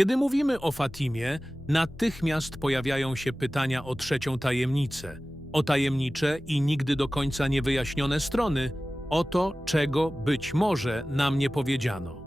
Kiedy mówimy o Fatimie, natychmiast pojawiają się pytania o trzecią tajemnicę, o tajemnicze i nigdy do końca niewyjaśnione strony, o to, czego być może nam nie powiedziano.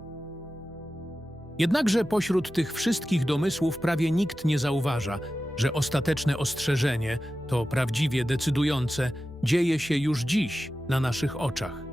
Jednakże pośród tych wszystkich domysłów prawie nikt nie zauważa, że ostateczne ostrzeżenie, to prawdziwie decydujące, dzieje się już dziś na naszych oczach.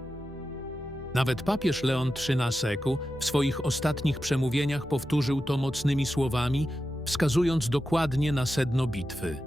Nawet papież Leon XIII w swoich ostatnich przemówieniach powtórzył to mocnymi słowami, wskazując dokładnie na sedno bitwy.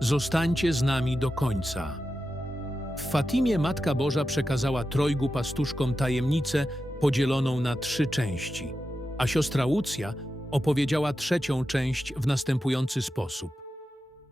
Zostańcie z nami do końca. W Fatimie Matka Boża przekazała trojgu pastuszkom tajemnicę podzieloną na trzy części, a siostra Łucja opowiedziała trzecią część w następujący sposób.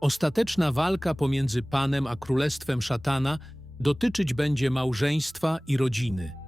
Ostateczna walka pomiędzy Panem a Królestwem Szatana dotyczyć będzie małżeństwa i rodziny.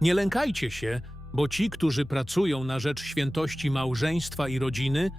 Nie lękajcie się, bo ci, którzy pracują na rzecz świętości małżeństwa i rodziny,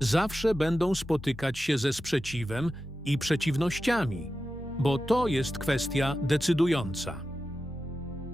zawsze będą spotykać się ze sprzeciwem i przeciwnościami, bo to jest kwestia decydująca.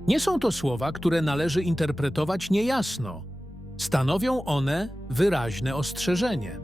Nie są to słowa, które należy interpretować niejasno. Stanowią one wyraźne ostrzeżenie.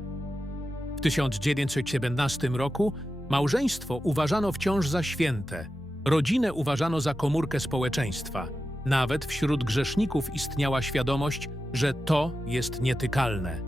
W 1917 roku małżeństwo uważano wciąż za święte, rodzinę uważano za komórkę społeczeństwa. Nawet wśród grzeszników istniała świadomość, że to jest nietykalne.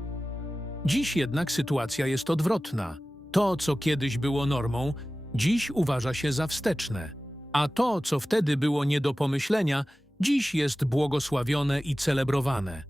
Dziś jednak sytuacja jest odwrotna. To, co kiedyś było normą, dziś uważa się za wsteczne, a to, co wtedy było nie do pomyślenia, dziś jest błogosławione i celebrowane.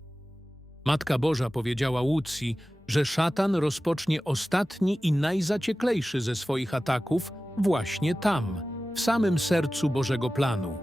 Matka Boża powiedziała Łucji, że szatan rozpocznie ostatni i najzacieklejszy ze swoich ataków właśnie tam, w samym sercu Bożego planu.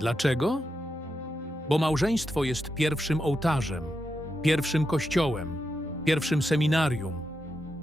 Dlaczego? Bo małżeństwo jest pierwszym ołtarzem, pierwszym kościołem, pierwszym seminarium.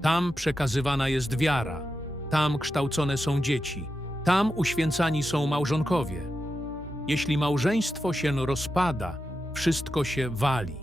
Tam przekazywana jest wiara, tam kształcone są dzieci, tam uświęcani są małżonkowie. Jeśli małżeństwo się rozpada, wszystko się wali.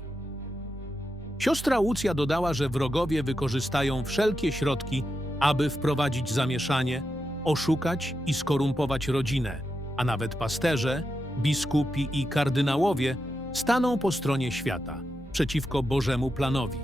Siostra Łucja dodała, że wrogowie wykorzystają wszelkie środki, aby wprowadzić zamieszanie, oszukać i skorumpować rodzinę, a nawet pasterze, biskupi i kardynałowie staną po stronie świata, przeciwko Bożemu planowi.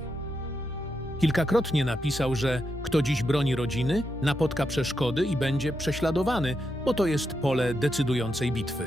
Kilkakrotnie napisał, że kto dziś broni rodziny, napotka przeszkody i będzie prześladowany, bo to jest pole decydującej bitwy.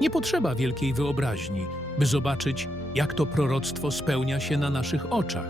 Nie potrzeba wielkiej wyobraźni, by zobaczyć, jak to proroctwo spełnia się na naszych oczach.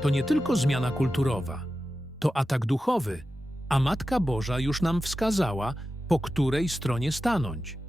To nie tylko zmiana kulturowa, to atak duchowy, a Matka Boża już nam wskazała, po której stronie stanąć.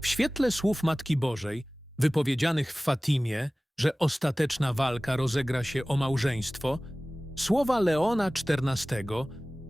W świetle słów Matki Bożej, wypowiedzianych w Fatimie, że ostateczna walka rozegra się o małżeństwo, słowa Leona XIV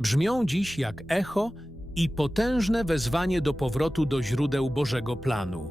brzmią dziś jak echo i potężne wezwanie do powrotu do źródeł Bożego planu.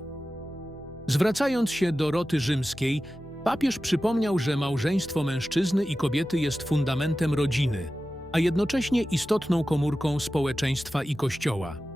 Zwracając się do roty rzymskiej, papież przypomniał, że małżeństwo mężczyzny i kobiety jest fundamentem rodziny, a jednocześnie istotną komórką społeczeństwa i kościoła.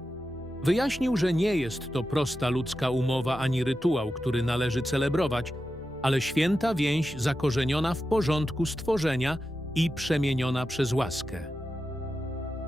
Wyjaśnił, że nie jest to prosta ludzka umowa ani rytuał, który należy celebrować, ale święta więź zakorzeniona w porządku stworzenia i przemieniona przez łaskę.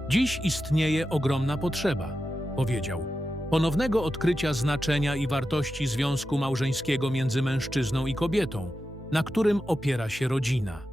Dziś istnieje ogromna potrzeba, powiedział, ponownego odkrycia znaczenia i wartości związku małżeńskiego między mężczyzną i kobietą, na którym opiera się rodzina.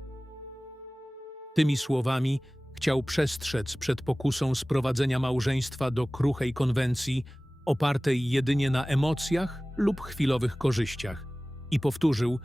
Tymi słowami chciał przestrzec przed pokusą sprowadzenia małżeństwa do kruchej konwencji opartej jedynie na emocjach lub chwilowych korzyściach i powtórzył,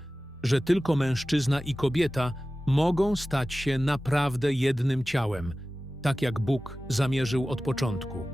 że tylko mężczyzna i kobieta mogą stać się naprawdę jednym ciałem, tak jak Bóg zamierzył od początku.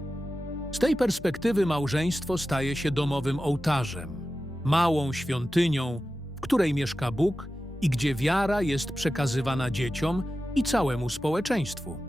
Z tej perspektywy małżeństwo staje się domowym ołtarzem, małą świątynią, w której mieszka Bóg i gdzie wiara jest przekazywana dzieciom i całemu społeczeństwu.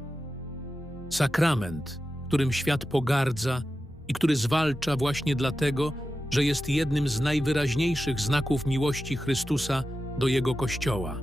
Sakrament, którym świat pogardza i który zwalcza właśnie dlatego, że jest jednym z najwyraźniejszych znaków miłości Chrystusa do Jego Kościoła.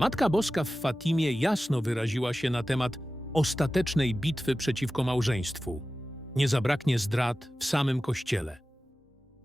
Matka Boska w Fatimie jasno wyraziła się na temat ostatecznej bitwy przeciwko małżeństwu. Nie zabraknie zdrad w samym Kościele.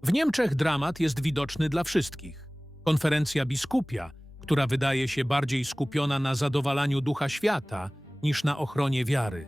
W Niemczech dramat jest widoczny dla wszystkich. Konferencja biskupia, która wydaje się bardziej skupiona na zadowalaniu ducha świata niż na ochronie wiary.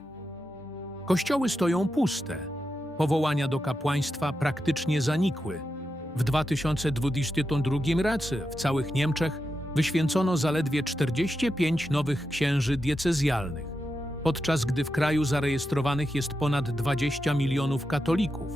Kościoły stoją puste, powołania do kapłaństwa praktycznie zanikły. W 2022 roku w całych Niemczech wyświęcono zaledwie 45 nowych księży diecezjalnych, podczas gdy w kraju zarejestrowanych jest ponad 20 milionów katolików.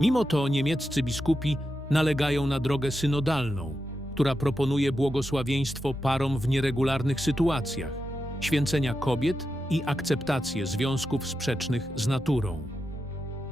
Mimo to niemieccy biskupi nalegają na drogę synodalną, która proponuje błogosławieństwo parom w nieregularnych sytuacjach, święcenia kobiet i akceptację związków sprzecznych z naturą.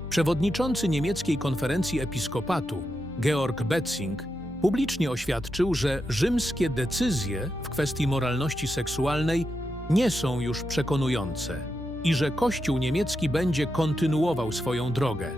Przewodniczący niemieckiej konferencji episkopatu Georg Betzing publicznie oświadczył, że rzymskie decyzje w kwestii moralności seksualnej nie są już przekonujące i że Kościół niemiecki będzie kontynuował swoją drogę,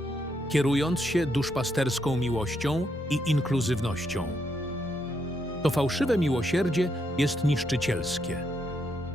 kierując się duszpasterską miłością i inkluzywnością. To fałszywe miłosierdzie jest niszczycielskie.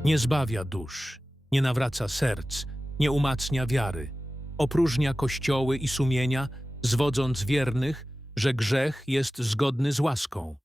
Nie zbawia dusz, nie nawraca serc, nie umacnia wiary, opróżnia kościoły i sumienia, zwodząc wiernych, że grzech jest zgodny z łaską.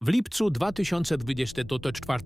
W lipcu 2024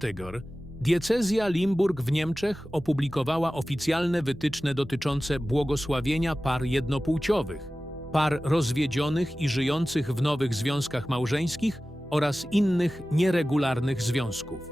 diecezja Limburg w Niemczech opublikowała oficjalne wytyczne dotyczące błogosławienia par jednopłciowych, par rozwiedzionych i żyjących w nowych związkach małżeńskich oraz innych nieregularnych związków.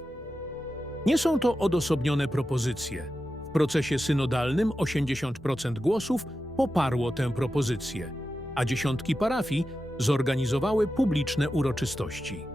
Nie są to odosobnione propozycje. W procesie synodalnym 80% głosów poparło tę propozycję, a dziesiątki parafii zorganizowały publiczne uroczystości.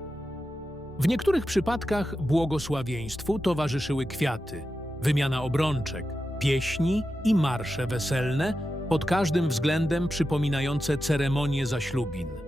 W niektórych przypadkach błogosławieństwu towarzyszyły kwiaty, wymiana obrączek, pieśni i marsze weselne, pod każdym względem przypominające ceremonię zaślubin.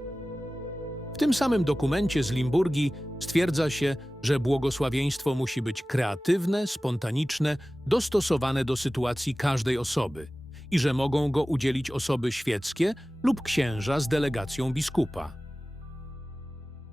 Tym samym dokumencie z Limburgii stwierdza się, że błogosławieństwo musi być kreatywne, spontaniczne, dostosowane do sytuacji każdej osoby i że mogą go udzielić osoby świeckie lub księża z delegacją biskupa.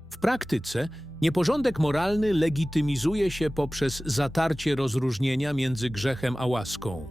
W praktyce nieporządek moralny legitymizuje się poprzez zatarcie rozróżnienia między grzechem a łaską.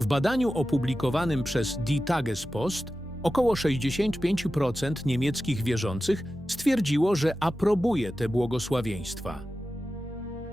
W badaniu opublikowanym przez Die Tagespost około 65% niemieckich wierzących stwierdziło, że aprobuje te błogosławieństwa.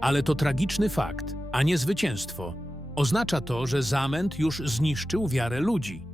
Ale to tragiczny fakt, a nie zwycięstwo. Oznacza to, że zamęt już zniszczył wiarę ludzi.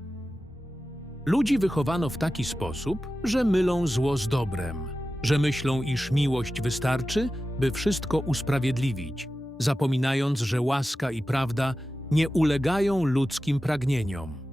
Ludzi wychowano w taki sposób, że mylą zło z dobrem, że myślą, iż miłość wystarczy, by wszystko usprawiedliwić, zapominając, że łaska i prawda nie ulegają ludzkim pragnieniom.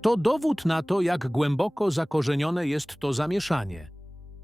To dowód na to, jak głęboko zakorzenione jest to zamieszanie.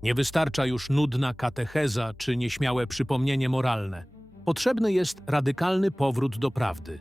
Nie wystarcza już nudna katecheza czy nieśmiałe przypomnienie moralne. Potrzebny jest radykalny powrót do prawdy.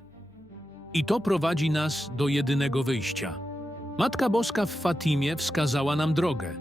I to prowadzi nas do jedynego wyjścia. Matka Boska w Fatimie wskazała nam drogę: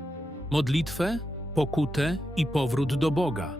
modlitwę, pokutę i powrót do Boga,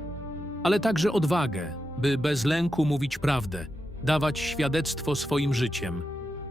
ale także odwagę, by bez lęku mówić prawdę, dawać świadectwo swoim życiem,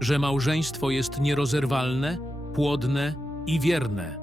że małżeństwo jest nierozerwalne, płodne i wierne.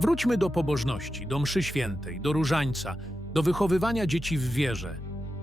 Wróćmy do pobożności, do mszy świętej, do różańca, do wychowywania dzieci w wierze.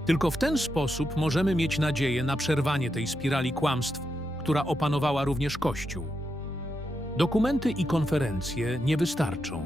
Tylko w ten sposób możemy mieć nadzieję na przerwanie tej spirali kłamstw, która opanowała również Kościół. Dokumenty i konferencje nie wystarczą.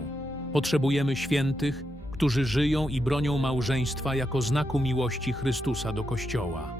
Potrzebujemy świętych, którzy żyją i bronią małżeństwa jako znaku miłości Chrystusa do Kościoła.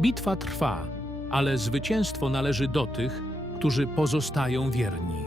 Bitwa trwa, ale zwycięstwo należy do tych, którzy pozostają wierni.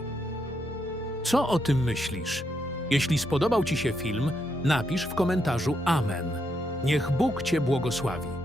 Co o tym myślisz? Jeśli spodobał Ci się film, napisz w komentarzu Amen. Niech Bóg Cię błogosławi.